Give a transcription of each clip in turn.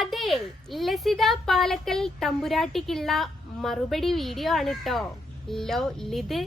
അതെ ലസിത പാലക്കൽ തമ്പുരാട്ടിക്കുള്ള മറുപടി വീഡിയോ ആണ് കേട്ടോ ലോ ലിത്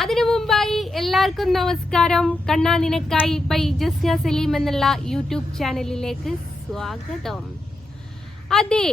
അതിനു മുമ്പായി എല്ലാവർക്കും നമസ്കാരം. കണ്ണാ നിനക്കായി ബൈ ജസ്യ സലീം എന്നുള്ള യൂട്യൂബ് ചാനലിലേക്ക് സ്വാഗതം. അതെ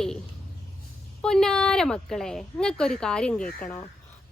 പൊന്നാര മക്കളെ നിങ്ങൾക്കൊരു കാര്യം കേൾക്കണോ?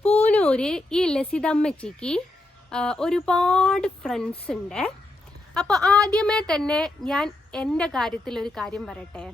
പൂനൂര് ഈ ലസിതമ്മച്ചിക്ക് ഒരുപാട് ഫ്രണ്ട്സ് ഉണ്ട്. അപ്പോൾ ആദ്യമേ തന്നെ ഞാൻ എന്റെ കാര്യത്തിൽ ഒരു കാര്യം പറയട്ടെ?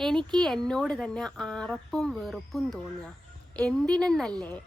എനിക്ക് എന്നോട് തന്നെ അറപ്പും വെറുപ്പും തോന്നുക. എന്തിനെന്നല്ലേ?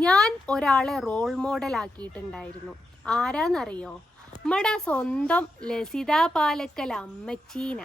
ഞാൻ ഒരാളെ റോൾ മോഡൽ ആക്കിയിട്ടുണ്ടായിരുന്നു. ആരാന്നറിയോ? നമ്മുടെ സ്വന്തം ലസിത പാലക്കൽ അമ്മച്ചീന.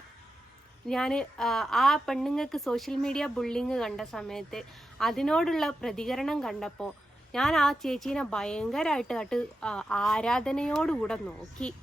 ഞാൻ ആ പെണ്ണുങ്ങൾക്ക് സോഷ്യൽ മീഡിയ ബുള്ളിങ് കണ്ട സമയത്ത് അതിനോടുള്ള പ്രതികരണം കണ്ടപ്പോൾ ഞാൻ ആ ചേച്ചീനെ ഭയങ്കരമായിട്ട് ആ, ആരാധനയോടുകൂടെ നോക്കി.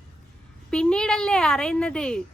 പിന്നീടല്ലേ അറിയുന്നത്?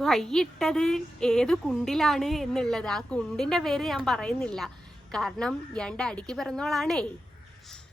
കൈയിട്ടത് ഏത് കുണ്ടിലാണ് എന്നുള്ളത്. ആ കുണ്ടിന്റെ പേര് ഞാൻ പറയുന്നില്ല. കാരണം ഞാൻ ഡാഡിക്ക് പിറന്നോളാണേ.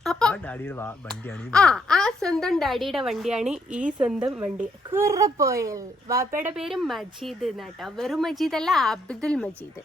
അപ്പൊ ആ ആ സ്വന്തം ഡാഡിയുടെ വണ്ടിയാണ് ഈ സ്വന്തം വണ്ടി. കുറപ്പോയൽ വാപ്പയുടെ പേര് മജീദ് എന്നാട്ടോ. വെറും മജീദ് അല്ല അബ്ദുൽ മജീദ്.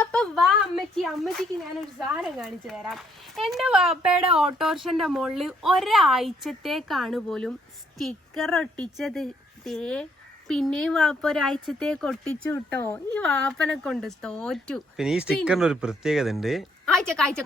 അപ്പൊ വാ അമ്മച്ചി അമ്മച്ചിക്ക് ഒരു സാധനം കാണിച്ചു തരാം. എന്റെ വാപ്പയുടെ ഓട്ടോറിക്ഷന്റെ മുകളിൽ ഒരാഴ്ചത്തേക്കാണ് പോലും സ്റ്റിക്കർ ഒട്ടിച്ചത്. ദേ പിന്നെയും വാപ്പ ഒരാഴ്ചത്തേക്ക് ഒട്ടിച്ചു കിട്ടോ ഈ വാപ്പനെ കൊണ്ട് തോറ്റു. പിന്നെ ഈ സ്റ്റിക്കറിന്റെ ഒരു പ്രത്യേകത ഉണ്ട്.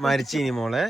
മരിച്ചിനി മോളെ.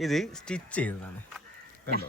ഇത് സ്റ്റിച്ച് ചെയ്തതാണ്. കണ്ടോ?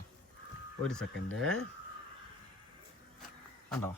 ഒരു സെക്കൻഡ്. കണ്ടോ?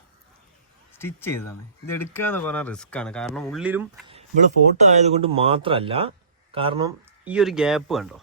സ്റ്റിച്ച് ചെയ്തതാണ്. ഇത് എടുക്കുക എന്ന് പറഞ്ഞാൽ റിസ്ക് ആണ്. കാരണം ഉള്ളിലും ഇവിടെ ഫോട്ടോ ആയതുകൊണ്ട് മാത്രമല്ല കാരണം ഈ ഒരു ഗ്യാപ്പ് കണ്ടോ?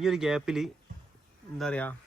ഈ ഒരു ഗ്യാപ്പിൽ എന്താ പറയുക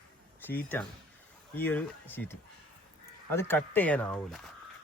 ഷീറ്റാണ് ഈ ഒരു ഷീറ്റ് അത് കട്ട് ചെയ്യാനാവൂല.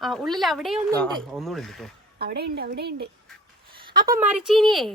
ആ ഉള്ളിൽ അവിടെ ഒന്നുകൂടി ഉണ്ട്. കേട്ടോ അവിടെ ഉണ്ട് അവിടെ ഉണ്ട് അപ്പൊ മരിച്ചീനിയേ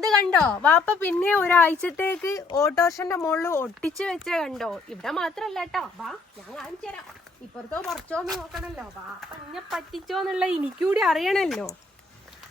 ഇത് കണ്ടോ? വാപ്പ പിന്നെ ഒരാഴ്ചത്തേക്ക് ഓട്ടോറിക്ഷന്റെ മുകളിൽ ഒട്ടിച്ചു വെച്ച കണ്ടോ? ഇവിടെ മാത്രല്ല കേട്ടോ വാ ഞാൻ കാണിച്ചു തരാം. ഇപ്പുറത്തോ പുറത്തോന്ന് നോക്കണല്ലോ. വാപ്പ ഇന്നെ പറ്റിച്ചോന്നുള്ള എനിക്കൂടി അറിയണല്ലോ.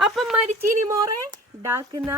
അപ്പം മരിച്ചീനി മോറെ ഇതാക്കുന്ന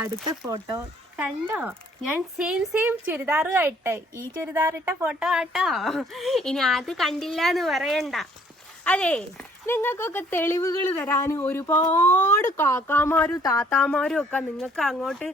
അടുത്ത ഫോട്ടോ കണ്ടോ? ഞാൻ സെയിം സെയിം ചുരിദാർ ഇട്ട്. ഈ ചുരിദാർ ഇട്ട ഫോട്ടോ ആട്ടോ. ഇനി അത് കണ്ടില്ല എന്ന് പറയണ്ട. അതെ നിങ്ങൾക്കൊക്കെ തെളിവുകൾ തരാൻ ഒരുപാട് കാക്കാമാരും താത്താമാരും ഒക്കെ നിങ്ങൾക്ക് അങ്ങോട്ട്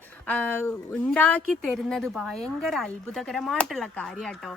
ഉണ്ടാക്കി തരുന്നത് ഭയങ്കര അത്ഭുതകരമായിട്ടുള്ള കാര്യാട്ടോ.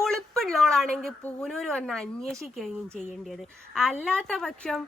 ഉളുപ്പുള്ളവളാണെങ്കിൽ പൂനൂർ വന്ന് അന്വേഷിക്കുകയും ചെയ്യേണ്ടത്. അല്ലാത്ത പക്ഷം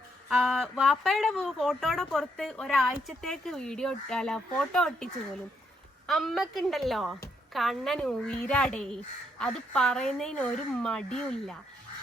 വാപ്പയുടെ ഫോട്ടോയുടെ പുറത്ത് ഒരാഴ്ചത്തേക്ക് വീഡിയോ അല്ല ഫോട്ടോ ഒട്ടിച്ചു പോലും. അമ്മക്കുണ്ടല്ലോ. കണ്ണൻ ഉയരാടേ. അത് പറയുന്നതിന് ഒരു മടിയുമില്ല.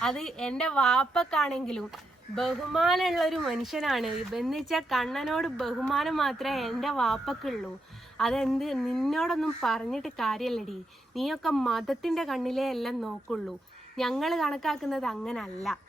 അത് എന്റെ വാപ്പക്കാണെങ്കിലും ബഹുമാനമുള്ള ഒരു മനുഷ്യനാണ്. എന്ന് വെച്ചാൽ കണ്ണനോട് ബഹുമാനം മാത്രമേ എന്റെ വാപ്പക്കുള്ളൂ. അതെന്ത്? നിന്നോടൊന്നും പറഞ്ഞിട്ട് കാര്യമല്ലടി നീയൊക്കെ മതത്തിന്റെ കണ്ണിലേ എല്ലാം നോക്കുള്ളൂ. ഞങ്ങൾ കണക്കാക്കുന്നത് അങ്ങനല്ല.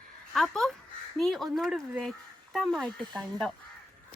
അപ്പോൾ നീ ഒന്നോട് വ്യക്തമായിട്ട് കണ്ടോ?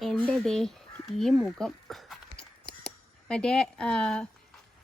എന്റെ ദേ ഈ മുഖം. മറ്റേ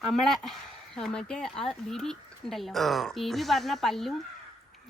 നമ്മളെ മറ്റേ ആ ബീബി ഉണ്ടല്ലോ. ബീബി പറഞ്ഞ പല്ലും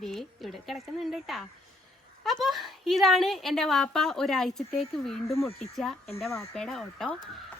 ദേ ഇവിടെ കിടക്കുന്നുണ്ട് കേട്ടാ അപ്പോൾ ഇതാണ് എന്റെ വാപ്പ ഒരാഴ്ചത്തേക്ക് വീണ്ടും ഒട്ടിച്ച എന്റെ വാപ്പയുടെ ഓട്ടോ.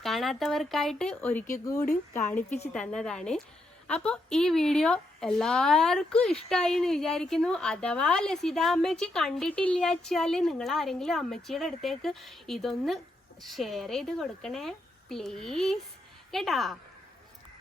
കാണാത്തവർക്കായിട്ട് ഒരിക്കൽ കൂടി കാണിപ്പിച്ച് തന്നതാണ്. അപ്പോൾ ഈ വീഡിയോ എല്ലാവർക്കും ഇഷ്ടമായി എന്ന് വിചാരിക്കുന്നു. അഥവാ ലസിത അമ്മച്ചി കണ്ടിട്ടില്ല വെച്ചാൽ നിങ്ങൾ ആരെങ്കിലും അമ്മച്ചിയുടെ അടുത്തേക്ക് ഇതൊന്ന് ഷെയർ ചെയ്ത് കൊടുക്കണേ. പ്ലീസ് കേട്ടാ?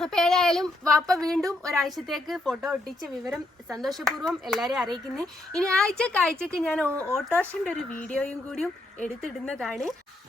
അപ്പൊ ഏതായാലും വാപ്പ വീണ്ടും ഒരാഴ്ചത്തേക്ക് ഫോട്ടോ ഒട്ടിച്ച വിവരം സന്തോഷപൂർവം എല്ലാരെയും അറിയിക്കുന്നു. ഇനി ആഴ്ച ആഴ്ചക്ക് ഞാൻ ഓ- ഒരു വീഡിയോയും കൂടിയും എടുത്തിടുന്നതാണ്.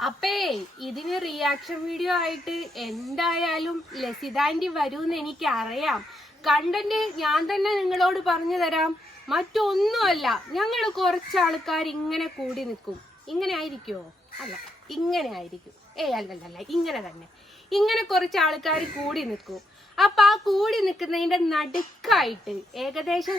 അപ്പേ ഇതിന് റിയാക്ഷൻ വീഡിയോ ആയിട്ട് എന്തായാലും ലസിതാന്റെ വരൂന്ന് എനിക്ക് അറിയാം കണ്ടന്റ് ഞാൻ തന്നെ നിങ്ങളോട് പറഞ്ഞു തരാം. മറ്റൊന്നുമല്ല ഞങ്ങൾ കുറച്ച് ആൾക്കാർ ഇങ്ങനെ കൂടി നിൽക്കും. ഇങ്ങനെ ആയിരിക്കുമോ അല്ല ഇങ്ങനെ ആയിരിക്കും. ഏയ് അല്ലല്ല ഇങ്ങനെ തന്നെ. ഇങ്ങനെ കുറച്ച് ആൾക്കാർ കൂടി നിൽക്കും. അപ്പൊ ആ കൂടി നിൽക്കുന്നതിന്റെ നടുക്കായിട്ട് ഏകദേശം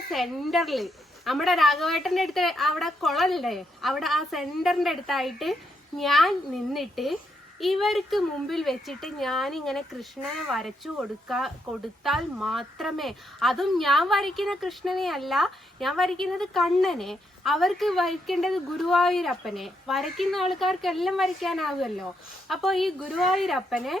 സെന്ററിൽ നമ്മുടെ രാഘവേട്ടന്റെ അടുത്ത് അവിടെ കുളമില്ലേ? അവിടെ ആ സെന്ററിന്റെ അടുത്തായിട്ട് ഞാൻ നിന്നിട്ട് ഇവർക്ക് മുമ്പിൽ വെച്ചിട്ട് ഞാനിങ്ങനെ കൃഷ്ണനെ വരച്ചു കൊടുക്കാ കൊടുത്താൽ മാത്രമേ. അതും ഞാൻ വരയ്ക്കുന്ന കൃഷ്ണനെ അല്ല ഞാൻ വരയ്ക്കുന്നത് കണ്ണനെ. അവർക്ക് വരയ്ക്കേണ്ടത് ഗുരുവായൂരപ്പനെ. വരയ്ക്കുന്ന ആൾക്കാർക്കെല്ലാം വരയ്ക്കാനാവുമല്ലോ. അപ്പോൾ ഈ ഗുരുവായൂരപ്പനെ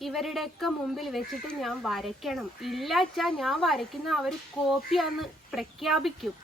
ഇവരുടെയൊക്കെ മുമ്പിൽ വെച്ചിട്ട് ഞാൻ വരയ്ക്കണം. ഇല്ലാച്ചാ ഞാൻ വരയ്ക്കുന്ന അവർ കോപ്പിയാന്ന് പ്രഖ്യാപിക്കും.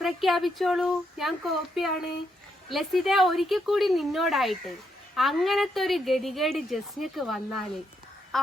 പ്രഖ്യാപിച്ചോളൂ. ഞാൻ കോപ്പിയാണ്. ലസിത ഒരിക്കൽ കൂടി നിന്നോടായിട്ട്. അങ്ങനത്തെ ഒരു ഗതികേട് ജസ്നക്ക് വന്നാൽ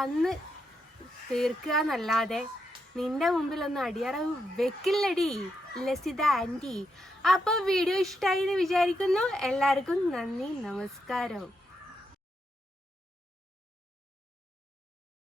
അന്ന് തീർക്കുക എന്നല്ലാതെ നിന്റെ മുമ്പിലൊന്നും അടിയറവ് വെക്കില്ലടി ലസിത ആന്റി. അപ്പോൾ വീഡിയോ ഇഷ്ടമായി എന്ന് വിചാരിക്കുന്നു. എല്ലാവർക്കും നന്ദി നമസ്കാരം.